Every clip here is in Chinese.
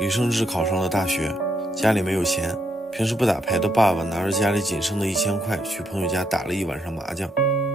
李胜志考上了大学，家里没有钱，平时不打牌的爸爸拿着家里仅剩的一千块去朋友家打了一晚上麻将。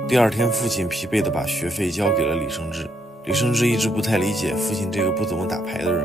第二天，父亲疲惫地把学费交给了李胜志。李胜志一直不太理解父亲这个不怎么打牌的人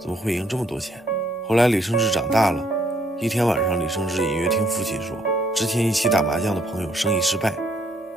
怎么会赢这么多钱。后来，李胜志长大了，一天晚上，李胜志隐约听父亲说，之前一起打麻将的朋友生意失败，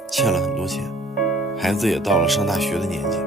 欠了很多钱，孩子也到了上大学的年纪。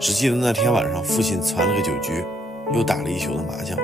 只记得那天晚上，父亲攒了个酒局。又打了一宿的麻将，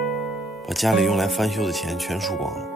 把家里用来翻修的钱全输光了。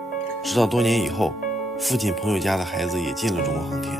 直到多年以后，父亲朋友家的孩子也进了中国航天。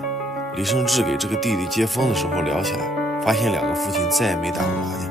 李胜志给这个弟弟接风的时候聊起来，发现两个父亲再也没打过麻将。